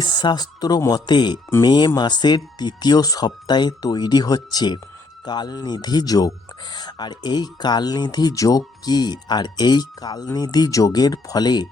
শাস্ত্র মতে মে মাসের তৃতীয় সপ্তাহে তৈরি হচ্ছে কালনিধি যোগ। আর এই কালনিধি যোগ কী? আর এই কালনিধি যোগের ফলে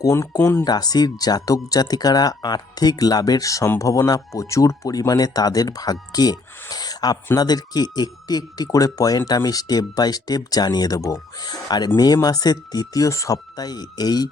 কোন কোন রাশির জাতক জাতিকারা আর্থিক লাভের সম্ভাবনা প্রচুর পরিমাণে তাদের ভাগ্যে? আপনাদেরকে একটি একটি করে পয়েন্ট আমি স্টেপ বাই স্টেপ জানিয়ে দেবো। আর মে মাসের তৃতীয় সপ্তাহে এই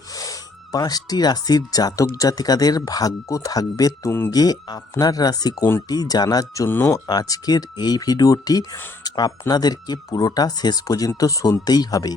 পাঁচটি রাশির জাতক জাতিকাদের ভাগ্য থাকবে তুঙ্গে। আপনার রাশি কোনটি জানার জন্য আজকের এই ভিডিওটি আপনাদেরকে পুরোটা শেষ পর্যন্ত শুনতেই হবে।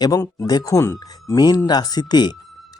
এবং দেখুন, মেন রাশিতে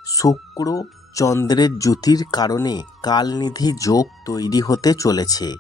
শুক্র চন্দ্রের জ্যোতির কারণে কালনিধি যোগ তৈরি হতে চলেছে।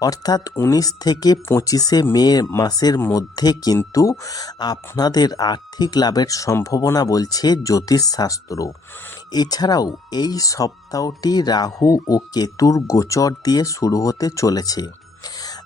অর্থাৎ উনিশ থেকে পঁচিশে মে মাসের মধ্যে কিন্তু আপনাদের আর্থিক লাভের সম্ভাবনা বলছে জ্যোতিষশাস্ত্র। এছাড়াও এই সপ্তাহটি রাহু ও কেতুর গোচর দিয়ে শুরু হতে চলেছে।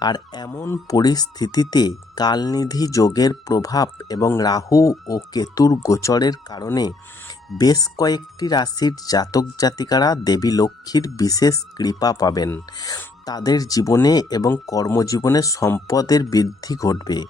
আর এমন পরিস্থিতিতে কালনিধি যোগের প্রভাব এবং রাহু ও কেতুর গোচরের কারণে বেশ কয়েকটি রাশির জাতক জাতিকারা দেবী লক্ষ্মীর বিশেষ কৃপা পাবেন। তাদের জীবনে এবং কর্মজীবনে সম্পদের বৃদ্ধি ঘটবে।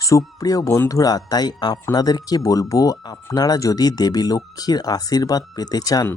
সুপ্রিয় বন্ধুরা, তাই আপনাদেরকে বলব, আপনারা যদি দেবী লক্ষ্মীর আশীর্বাদ পেতে চান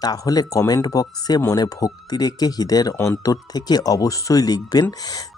তাহলে কমেন্ট বক্সে মনে ভক্তি রেখে হৃদয়ের অন্তর থেকে অবশ্যই লিখবেন,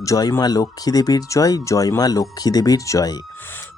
জয় মা লক্ষ্মী দেবীর জয় জয় মা লক্ষ্মী দেবীর জয়।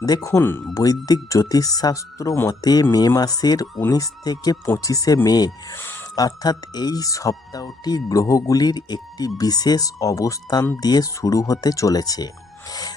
দেখুন, বৈদিক জ্যোতিষশাস্ত্র মতে মে মাসের উনিশ থেকে পঁচিশে মে, অর্থাৎ এই সপ্তাহটি গ্রহগুলির একটি বিশেষ অবস্থান দিয়ে শুরু হতে চলেছে।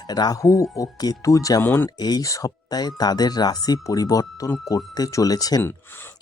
রাহু ও কেতু যেমন এই সপ্তাহে তাদের রাশি পরিবর্তন করতে চলেছেন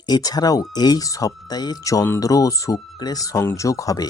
এছাড়াও এই সপ্তাহে চন্দ্র ও শুক্রের সংযোগ হবে,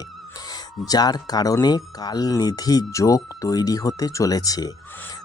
যার কারণে কালনিধি যোগ তৈরি হতে চলেছে।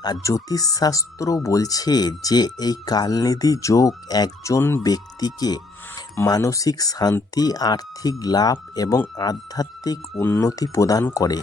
আর জ্যোতিষশাস্ত্র বলছে যে, এই কালনিধি যোগ একজন ব্যক্তিকে মানসিক শান্তি, আর্থিক লাভ এবং আধ্যাত্মিক উন্নতি প্রদান করে।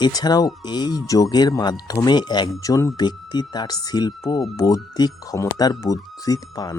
এছাড়াও এই যোগের মাধ্যমে একজন ব্যক্তি তার শিল্প, বৌদ্ধিক ক্ষমতার বুদ্ধি পান।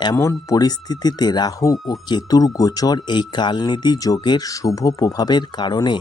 এমন পরিস্থিতিতে রাহু ও কেতুর গোচর এই কালনিধি যোগের শুভ প্রভাবের কারণে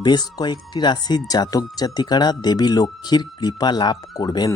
বেশ কয়েকটি রাশির জাতক জাতিকারা দেবী লক্ষ্মীর কৃপা লাভ করবেন।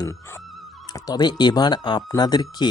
তবে এবার আপনাদেরকে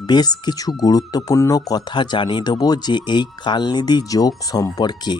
বেশ কিছু গুরুত্বপূর্ণ কথা জানিয়ে দেবো যে এই কালনিধি যোগ সম্পর্কে।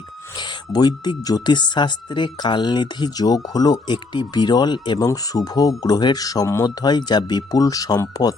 বৈদিক জ্যোতিষশাস্ত্রে কালনিধি যোগ হলো একটি বিরল এবং শুভ গ্রহের সম্বন্ধয় যা বিপুল সম্পদ,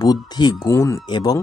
বুদ্ধি, গুণ এবং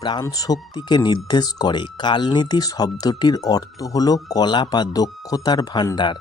প্রাণশক্তিকে নির্দেশ করে। কালনীতি শব্দটির অর্থ হলো কলা বা দক্ষতার ভাণ্ডার,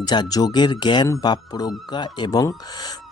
যা যোগের জ্ঞান বা প্রজ্ঞা এবং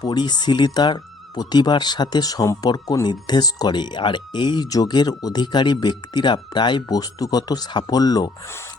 পরিশীলিতার প্রতিভার সাথে সম্পর্ক নির্দেশ করে। আর এই যোগের অধিকারী ব্যক্তিরা প্রায় বস্তুগত সাফল্য,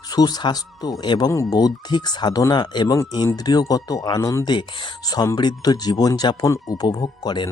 সুস্বাস্থ্য এবং বৌদ্ধিক সাধনা এবং ইন্দ্রিয়গত আনন্দে সমৃদ্ধ জীবনযাপন উপভোগ করেন।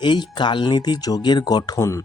এই কালনিধি যোগের গঠন,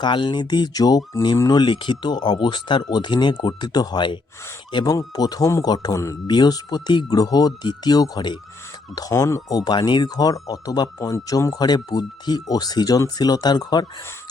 কালনিধি যোগ নিম্নলিখিত অবস্থার অধীনে গঠিত হয় এবং প্রথম গঠন বৃহস্পতি গ্রহ দ্বিতীয় ঘরে, ধন ও বাণীর ঘর অথবা পঞ্চম ঘরে বুদ্ধি ও সৃজনশীলতার ঘর।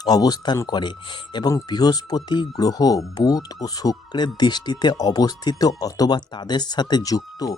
অবস্থান করে এবং বৃহস্পতি গ্রহ বুধ ও শুক্রের দৃষ্টিতে অবস্থিত অথবা তাদের সাথে যুক্ত।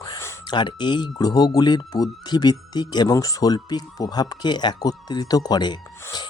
আর এই গ্রহগুলির বুদ্ধিভিত্তিক এবং শৈল্পিক প্রভাবকে একত্রিত করে।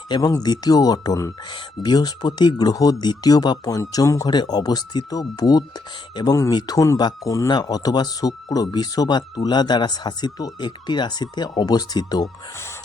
এবং দ্বিতীয় গঠন, বৃহস্পতি গ্রহ দ্বিতীয় বা পঞ্চম ঘরে অবস্থিত বুধ এবং মিথুন বা কন্যা অথবা শুক্র বিশ্ব বা তুলা দ্বারা শাসিত একটি রাশিতে অবস্থিত।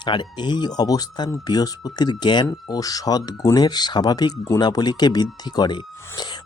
আর এই অবস্থান বৃহস্পতির জ্ঞান ও সদ্গুণের স্বাভাবিক গুণাবলীকে বৃদ্ধি করে।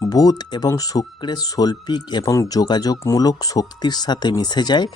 বুধ এবং শুক্রের শৈল্পিক এবং যোগাযোগমূলক শক্তির সাথে মিশে যায়।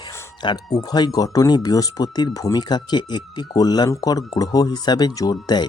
আর উভয় গঠনই বৃহস্পতির ভূমিকাকে একটি কল্যাণকর গ্রহ হিসাবে জোর দেয়,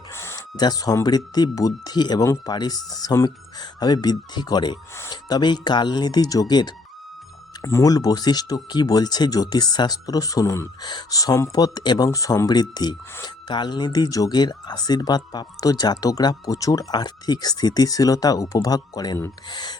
যা সমৃদ্ধি, বুদ্ধি এবং পারিশ্রমিকভাবে বৃদ্ধি করে। তবে এই কালনিধি যোগের মূল বৈশিষ্ট্য কি বলছে জ্যোতিষশাস্ত্র শুনুন। সম্পদ এবং সমৃদ্ধি। কালনিধি যোগের আশীর্বাদপ্রাপ্ত জাতকরা প্রচুর আর্থিক স্থিতিশীলতা উপভোগ করেন।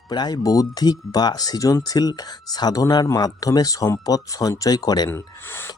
প্রায় বৌদ্ধিক বা সৃজনশীল সাধনার মাধ্যমে সম্পদ সঞ্চয় করেন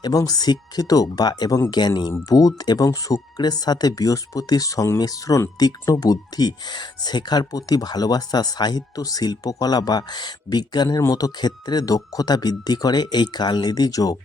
এবং শিক্ষিত বা এবং জ্ঞানী। বুধ এবং শুক্রের সাথে বৃহস্পতির সংমিশ্রণ তীক্ষ্ণ বুদ্ধি, শেখার প্রতি ভালোবাসা, সাহিত্য, শিল্পকলা বা বিজ্ঞানের মতো ক্ষেত্রে দক্ষতা বৃদ্ধি করে এই কালনিধি যোগ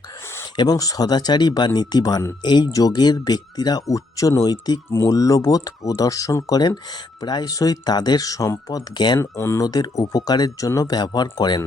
এবং সদাচারী বা নীতিবান। এই যোগের ব্যক্তিরা উচ্চ নৈতিক মূল্যবোধ প্রদর্শন করেন, প্রায়শই তাদের সম্পদ, জ্ঞান অন্যদের উপকারের জন্য ব্যবহার করেন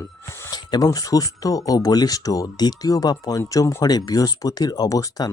এবং সুস্থ ও বলিষ্ঠ। দ্বিতীয় বা পঞ্চম ঘরে বৃহস্পতির অবস্থান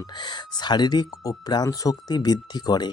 শারীরিক ও প্রাণ শক্তি বৃদ্ধি করে,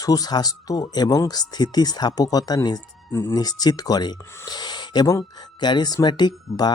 সুস্বাস্থ্য এবং স্থিতিস্থাপকতা নিশ্চিত করে এবং ক্যারিসম্যাটিক বা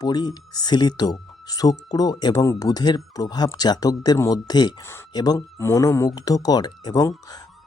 পরিশীলিত। শুক্র এবং বুধের প্রভাব জাতকদের মধ্যে এবং মনোমুগ্ধকর এবং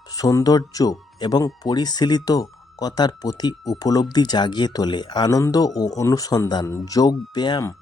সৌন্দর্য এবং পরিশীলিত পরিশীলিতকতার প্রতি উপলব্ধি জাগিয়ে তোলে। আনন্দ ও অনুসন্ধান, যোগ ব্যায়াম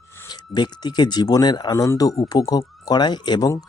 ব্যক্তিকে জীবনের আনন্দ উপভোগ করায় এবং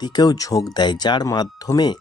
দিকেও ঝোঁক দেয়, যার মাধ্যমে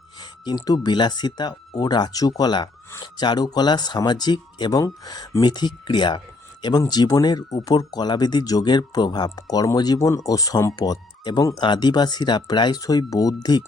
কিন্তু বিলাসিতা ও রাচুকলা চারুকলা, সামাজিক এবং মিথিক্রিয়া এবং জীবনের উপর কলাবিধি যোগের প্রভাব, কর্মজীবন ও সম্পদ এবং আদিবাসীরা প্রায়শই বৌদ্ধিক,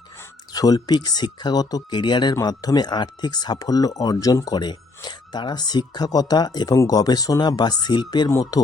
শৈল্পিক, শিক্ষাগত কেরিয়ারের মাধ্যমে আর্থিক সাফল্য অর্জন করে। তারা শিক্ষকতা এবং গবেষণা বা শিল্পের মতো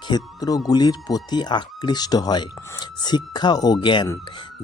ক্ষেত্রগুলির প্রতি আকৃষ্ট হয়। শিক্ষা ও জ্ঞান,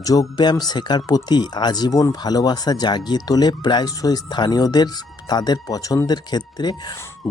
যোগব্যায়াম শেখার প্রতি আজীবন ভালোবাসা জাগিয়ে তোলে প্রায়শই স্থানীয়দের তাদের পছন্দের ক্ষেত্রে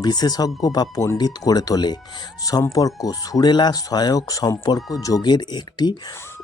বিশেষজ্ঞ বা পণ্ডিত করে তোলে। সম্পর্ক, সুরেলা সহায়ক সম্পর্ক যোগের একটি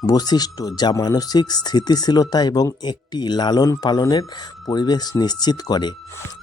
বৈশিষ্ট্য যা মানসিক স্থিতিশীলতা এবং একটি লালন পালনের পরিবেশ নিশ্চিত করে।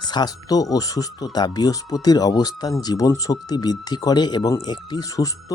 স্বাস্থ্য ও সুস্থতা বৃহস্পতির অবস্থান, জীবনশক্তি বৃদ্ধি করে এবং একটি সুস্থ,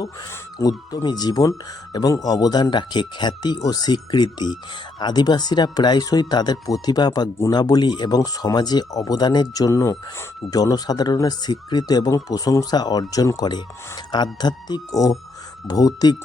উদ্যমী জীবন এবং অবদান রাখে। খ্যাতি ও স্বীকৃতি। আদিবাসীরা প্রায়শই তাদের প্রতিভা বা গুণাবলী এবং সমাজে অবদানের জন্য জনসাধারণের স্বীকৃত এবং প্রশংসা অর্জন করে। আধ্যাত্মিক ও ভৌতিক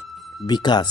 বিকাশ।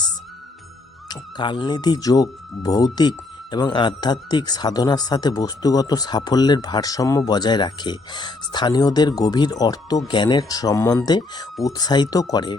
কালনিধি যোগ ভৌতিক এবং আধ্যাত্মিক সাধনার সাথে বস্তুগত সাফল্যের ভারসাম্য বজায় রাখে। স্থানীয়দের গভীর অর্থ জ্ঞানের সম্বন্ধে উৎসাহিত করে।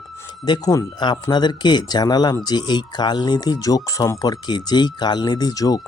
দেখুন, আপনাদেরকে জানালাম যে এই কালনিধি যোগ সম্পর্কে, যেই কালনিধি যোগ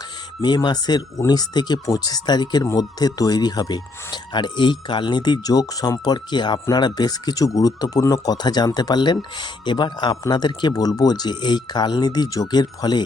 মে মাসের উনিশ থেকে পঁচিশ তারিখের মধ্যে তৈরি হবে। আর এই কালনিধি যোগ সম্পর্কে আপনারা বেশ কিছু গুরুত্বপূর্ণ কথা জানতে পারলেন। এবার আপনাদেরকে বলব যে এই কালনিধি যোগের ফলে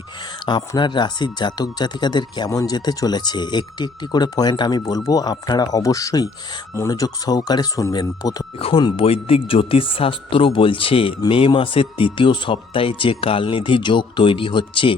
আপনার রাশির জাতক জাতিকাদের কেমন যেতে চলেছে, একটি একটি করে পয়েন্ট আমি বলব, আপনারা অবশ্যই মনোযোগ সহকারে শুনবেন। প্রথম এখন বৈদিক জ্যোতিষশাস্ত্র বলছে, মে মাসের তৃতীয় সপ্তাহে যে কালনিধি যোগ তৈরি হচ্ছে,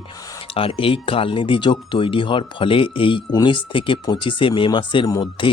আর এই কালনিধি যোগ তৈরি হওয়ার ফলে এই উনিশ থেকে পঁচিশে মে মাসের মধ্যে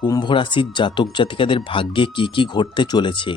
কুম্ভ রাশির জাতক জাতিকাদের ভাগ্যে কী কী ঘটতে চলেছে?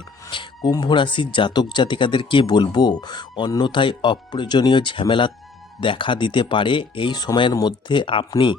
কুম্ভ রাশির জাতক জাতিকাদেরকে বলব? অন্যথায় অপ্রয়োজনীয় ঝামেলা দেখা দিতে পারে। এই সময়ের মধ্যে আপনি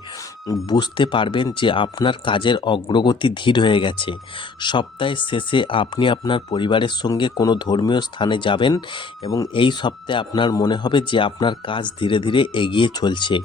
বুঝতে পারবেন যে আপনার কাজের অগ্রগতি ধীর হয়ে গেছে। সপ্তাহের শেষে আপনি আপনার পরিবারের সঙ্গে কোনো ধর্মীয় স্থানে যাবেন এবং এই সপ্তাহে আপনার মনে হবে যে আপনার কাজ ধীরে ধীরে এগিয়ে চলছে।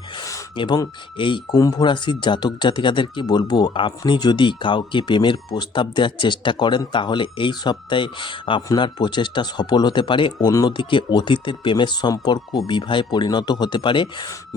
এবং এই কুম্ভ রাশির জাতক জাতিকাদেরকে বলব, আপনি যদি কাউকে প্রেমের প্রস্তাব দেওয়ার চেষ্টা করেন, তাহলে এই সপ্তাহে আপনার প্রচেষ্টা সফল হতে পারে। অন্যদিকে অতীতের প্রেমের সম্পর্ক বিবাহে পরিণত হতে পারে।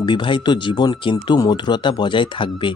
বিবাহিত জীবন কিন্তু মধুরতা বজায় থাকবে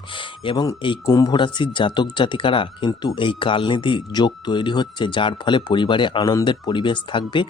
এবং এই কুম্ভ রাশির জাতক জাতিকারা কিন্তু এই কালনিধি যোগ তৈরি হচ্ছে, যার ফলে পরিবারে আনন্দের পরিবেশ থাকবে।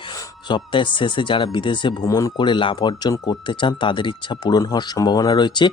সপ্তাহের শেষে যারা বিদেশে ভ্রমণ করে লাভ অর্জন করতে চান, তাদের ইচ্ছা পূরণ হওয়ার সম্ভাবনা রয়েছে।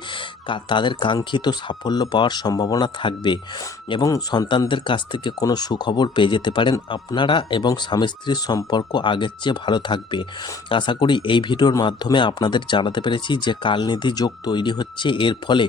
তাদের কাঙ্ক্ষিত সাফল্য পাওয়ার সম্ভাবনা থাকবে এবং সন্তানদের কাছ থেকে কোনো সুখবর পেয়ে যেতে পারেন আপনারা এবং স্বামী স্ত্রীর সম্পর্ক আগের চেয়ে ভালো থাকবে। আশা করি এই ভিডিওর মাধ্যমে আপনাদের জানাতে পেরেছি যে কালনিধি যোগ তৈরি হচ্ছে। এর ফলে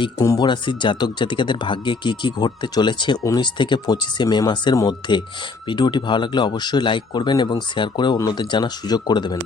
এই কুম্ভ রাশির জাতক জাতিকাদের ভাগ্যে কী কী ঘটতে চলেছে উনিশ থেকে পঁচিশে মে মাসের মধ্যে। ভিডিওটি ভালো লাগলে অবশ্যই লাইক করবেন এবং শেয়ার করে অন্যদের জানার সুযোগ করে দেবেন।